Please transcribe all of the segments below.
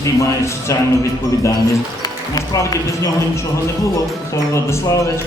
числі мають соціальну відповідальність. Насправді без нього нічого не було. Михайло Владиславович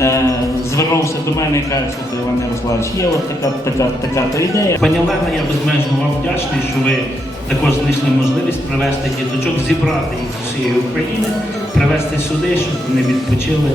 е, звернувся до мене і каже, слухай, Іван Ярославович, є от така, така, така та ідея. Пані Олена, я безмежно вам вдячний, що ви також знайшли можливість привезти діточок, зібрати їх з усієї України, привезти сюди, щоб вони відпочили.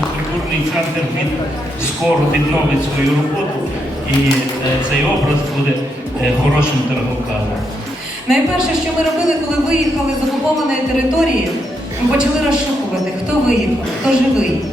Культурний центр він скоро відновить свою роботу, і е, цей образ буде е, хорошим торговкаром. Найперше, що ми робили, коли виїхали з окупованої території, ми почали розшукувати, хто виїхав, хто живий.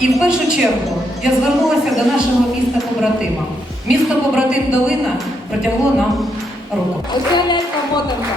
І в першу чергу я звернулася до нашого міста побратима. Місто побратим Долина протягло нам руку. Оця лялька мотанка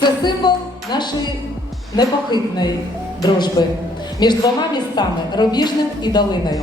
це символ нашої непохитної дружби між двома містами Рубіжним і Долиною.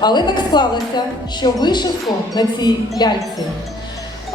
Але так склалося, що вишивку на цій ляльці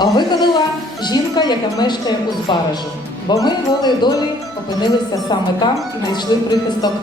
виконала жінка, яка мешкає у Збаражу. Бо ми волею долі опинилися саме там і знайшли прихисток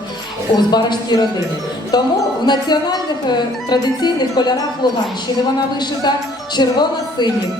у Збаражській родині. Тому в національних е, традиційних кольорах Луганщини вона вишита червоно-синім.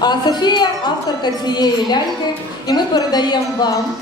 А Софія авторка цієї ляльки, і ми передаємо вам.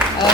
Е,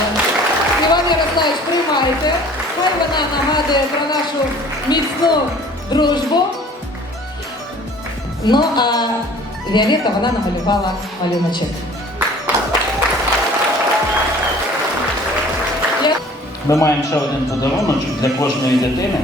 Іван Ярославович, приймайте. Хай вона нагадує про нашу міцну дружбу. Ну а Віолетта вона намалювала малюночок. Ми маємо ще один подарунок для кожної дитини,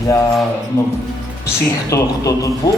для ну, всіх, хто, хто тут був,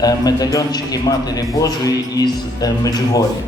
е, медальйончики Матері Божої із е, Меджугор'я,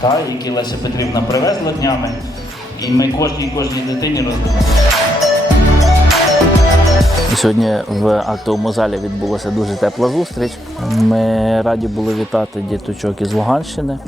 та, які Леся Петрівна привезла днями. І ми кожній кожній дитині роздаємо. Сьогодні в актовому залі відбулася дуже тепла зустріч. Ми раді були вітати діточок із Луганщини,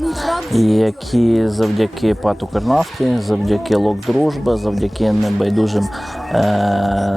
які завдяки пату Карнафті, завдяки лок дружби, завдяки небайдужим е,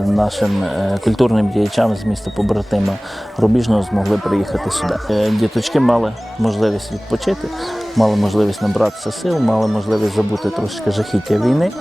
нашим е, культурним діячам з міста побратима Рубіжного змогли приїхати сюди. Е, Діточки мали можливість відпочити, мали можливість набратися сил, мали можливість забути трошки жахіття війни,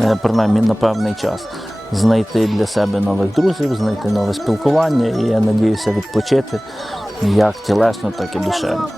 е, принаймні на певний час знайти для себе нових друзів, знайти нове спілкування. І я надіюся відпочити як тілесно, так і душевно.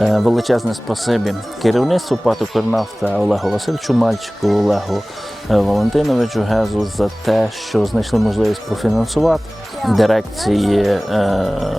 Е, Величезне спасибі керівництву ПАТу Корнафта Олегу Васильовичу Мальчику, Олегу е, Валентиновичу Гезу за те, що знайшли можливість профінансувати дирекції е,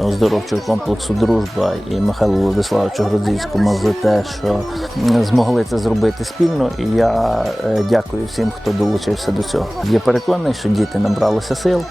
оздоровчого комплексу Дружба і Михайлу Владиславовичу Гродзійському за те, що змогли це зробити спільно. І я дякую всім, хто долучився до цього. Я переконаний, що діти набралися сил.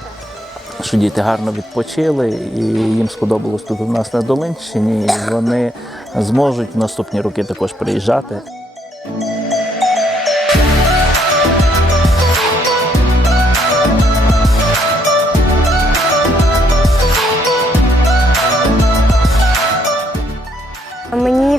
Що діти гарно відпочили і їм сподобалось тут у нас на Долинщині. І вони зможуть в наступні роки також приїжджати.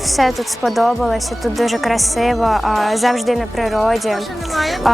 Все тут сподобалося, тут дуже красиво, а, завжди на природі.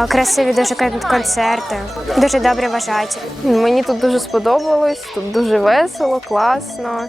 Красиві дуже концерти, дуже добре вважаті. Мені тут дуже сподобалось, тут дуже весело, класно,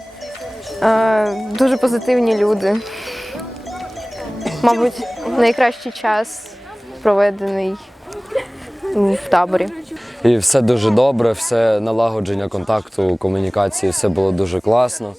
дуже позитивні люди. Мабуть, найкращий час проведений в таборі. І все дуже добре, все налагодження контакту, комунікації, все було дуже класно.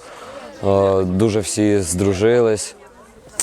Дуже всі здружились.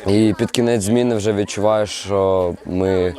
І під кінець зміни вже відчуваєш, що ми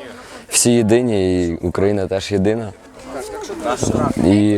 всі єдині, і Україна теж єдина. І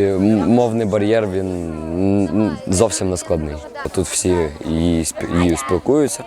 мовний бар'єр він зовсім не складний. Тут всі її, її спілкуються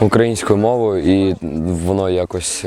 українською мовою, і воно якось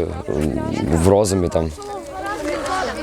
в розумі там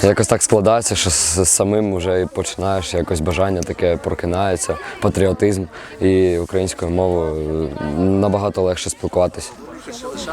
Якось так складається, що самим вже починаєш якось бажання таке прокинається, патріотизм і українською мовою набагато легше спілкуватися.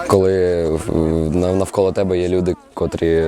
Коли навколо тебе є люди, котрі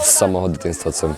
з самого дитинства цим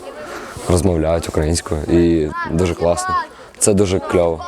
розмовляють українською, і дуже класно. Це дуже кльово.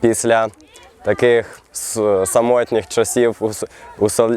після таких самотніх часів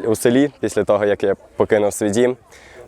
у селі, після того, як я покинув свій дім,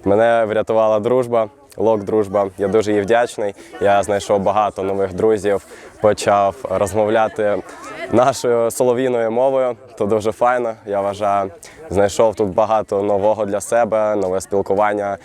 мене врятувала дружба, лок дружба. Я дуже їй вдячний. Я знайшов багато нових друзів, почав розмовляти нашою солов'їною мовою. То дуже файно, я вважаю. Знайшов тут багато нового для себе, нове спілкування,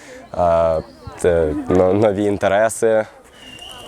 е, нові інтереси.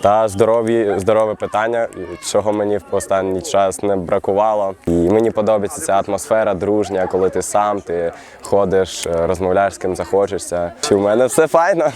Та здорові, здорове питання, чого мені в останній час не бракувало. І мені подобається ця атмосфера дружня, коли ти сам, ти ходиш, е, розмовляєш з ким захочешся. Чи в мене все файно?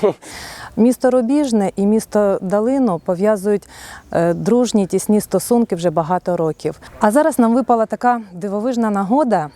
Місто Рубіжне і місто Далино пов'язують е, дружні тісні стосунки вже багато років. А зараз нам випала така дивовижна нагода,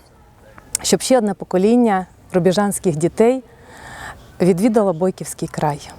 щоб ще одне покоління рубіжанських дітей відвідало Бойківський край.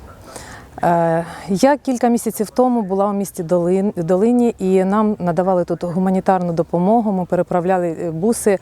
Е, Я кілька місяців тому була у місті Долин- Долині і нам надавали тут гуманітарну допомогу. Ми переправляли е, буси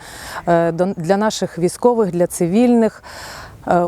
е, для наших військових, для цивільних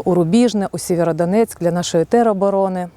у Рубіжне, у Сєвєродонецьк, для нашої тероборони.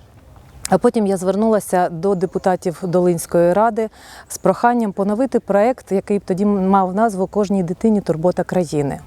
А потім я звернулася до депутатів Долинської ради з проханням поновити проект, який тоді мав назву Кожній дитині турбота країни.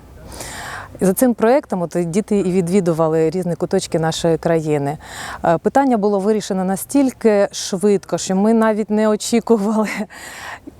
За цим проєктом діти і відвідували різні куточки нашої країни. Е, Питання було вирішено настільки швидко, що ми навіть не очікували.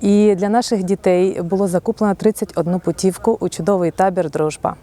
І для наших дітей було закуплено 31 путівку у чудовий табір Дружба.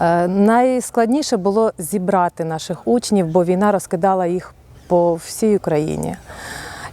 Е, Найскладніше було зібрати наших учнів, бо війна розкидала їх по всій Україні.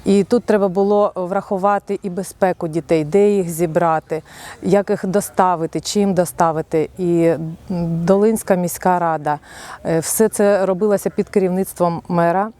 І тут треба було врахувати і безпеку дітей, де їх зібрати, як їх доставити, чим доставити. І Долинська міська рада е, все це робилося під керівництвом мера.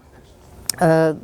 Е,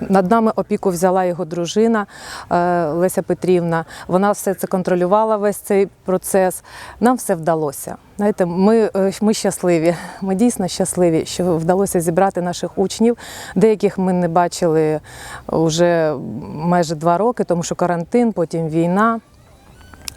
Над нами опіку взяла його дружина е, Леся Петрівна. Вона все це контролювала весь цей процес. Нам все вдалося. Знаєте, ми, е, ми щасливі. Ми дійсно щасливі, що вдалося зібрати наших учнів. Деяких ми не бачили вже майже два роки, тому що карантин, потім війна.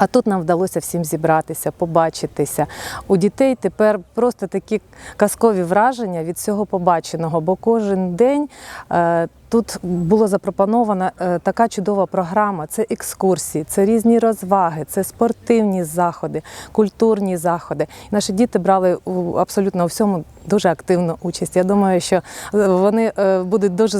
А тут нам вдалося всім зібратися, побачитися. У дітей тепер просто такі казкові враження від цього побаченого, бо кожен день е, тут було запропонована е, така чудова програма: це екскурсії, це різні розваги, це спортивні заходи, культурні заходи. Наші діти брали абсолютно у всьому дуже активну участь. Я думаю, що е, вони будуть дуже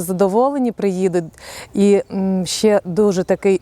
задоволені, приїдуть. І ще дуже такий.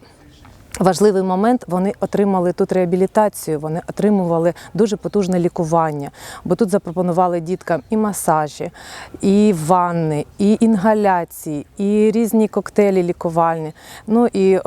Важливий момент вони отримали тут реабілітацію, вони отримували дуже потужне лікування, бо тут запропонували діткам і масажі, і ванни, і інгаляції, і різні коктейлі лікувальні. Ну і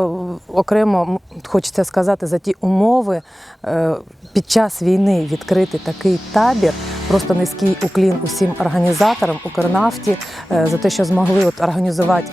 окремо хочеться сказати за ті умови е, під час війни відкрити такий табір. Просто низький уклін усім організаторам Укрнафті е, за те, що змогли от організувати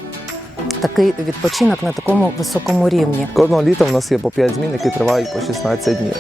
такий відпочинок на такому високому рівні. Кожного літа в нас є по 5 змін, які тривають по 16 днів.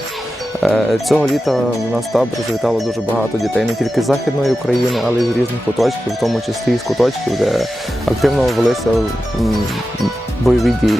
Е, Цього літа в нас табор завітало дуже багато дітей, не тільки з Західної України, але й з різних куточків, в тому числі і з куточків, де активно велися бойові дії.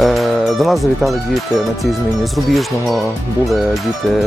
Е, До нас завітали діти на цій зміні з Рубіжного, були діти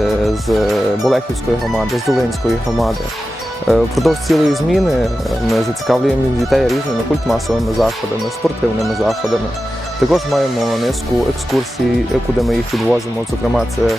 з Болехівської громади, з Долинської громади. Е, Впродовж цілої зміни ми зацікавлюємо дітей різними культмасовими заходами, спортивними заходами. Також маємо низку екскурсій, е, куди ми їх відвозимо. Зокрема, це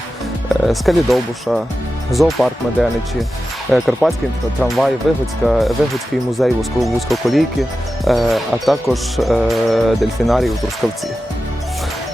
е, скалі Довбуша, зоопарк Меденичі, е, Карпатський трамвай, Вигодська, Вигодський музей вузькоколійки, е, а також е, дельфінарій у Трускавці.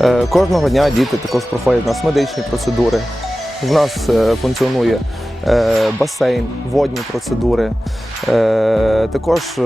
Е, Кожного дня діти також проходять у нас медичні процедури. В нас е, функціонує е, басейн, водні процедури. Е, Також е,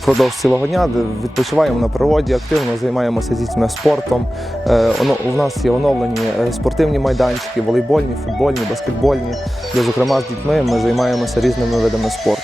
впродовж цілого дня відпочиваємо на природі, активно займаємося дітьми спортом. Е, У нас є оновлені е, спортивні майданчики, волейбольні, футбольні, баскетбольні, де, зокрема, з дітьми ми займаємося різними видами спорту.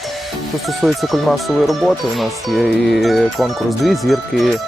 Що стосується кульмасової роботи, у нас є і конкурс Дві зірки, е,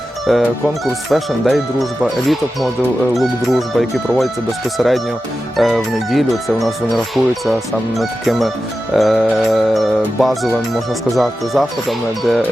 конкурс Fashion Day Дружба, Elite Model Look Дружба, які проводяться безпосередньо е, в неділю. Це у нас вони рахуються саме такими е, базовими, можна сказати, заходами, де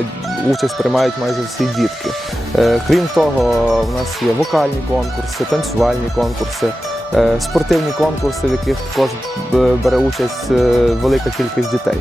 участь приймають майже всі дітки. Е, Крім того, у нас є вокальні конкурси, танцювальні конкурси. е, Спортивні конкурси, в яких також е, бере участь е, велика кількість дітей.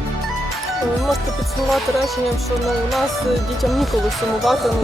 Ви можете підсумувати реченням, що ну, у нас е, дітям ніколи сумувати, ми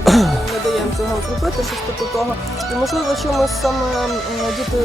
не даємо цього зробити, щось типу того. І можливо чимось саме діти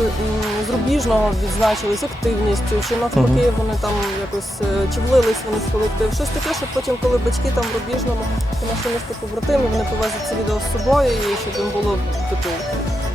з рубіжного відзначились активністю, чи навпаки вони там якось е, чи влились вони в колектив. Щось таке, щоб потім, коли батьки там в рубіжному, чи наші місто побратимі, вони повезуть це відео з собою і щоб їм було типу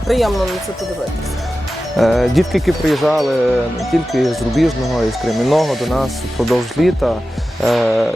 приємно на це подивитися. Е, Дітки, які приїжджали не тільки з Рубіжного, і з Кремінного до нас впродовж літа,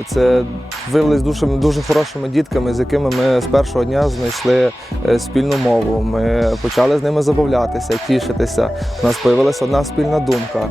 Це виявилися дуже, дуже хорошими дітками, з якими ми з першого дня знайшли е, спільну мову. Ми почали з ними забавлятися, тішитися. У нас з'явилася одна спільна думка.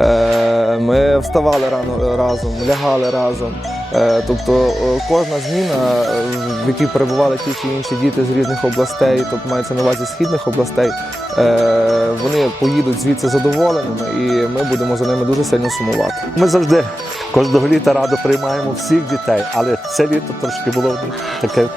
Е, Ми вставали рано разом, лягали разом. Е, Тобто е, кожна зміна, е, в якій перебували ті чи інші діти з різних областей, тобто мається на увазі східних областей, е, вони поїдуть звідси задоволеними, і ми будемо за ними дуже сильно сумувати. Ми завжди кожного літа радо приймаємо всіх дітей, але це літо трошки було таке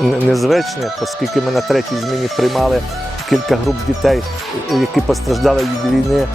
незвичне, оскільки ми на третій зміні приймали кілька груп дітей, які постраждали від війни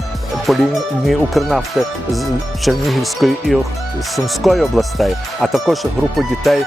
по лінії Укрнафти з Чернігівської і Сумської областей, а також групу дітей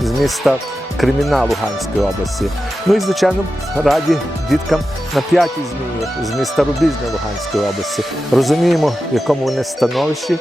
з, міста Креміна Луганської області. Ну і звичайно раді діткам на п'ятій зміні з міста Рубіжне Луганської області. Розуміємо, в якому вони становищі,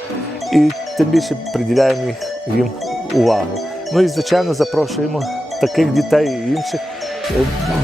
і тим більше приділяємо їм увагу. Ну і звичайно запрошуємо таких дітей і інших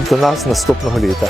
до нас наступного літа.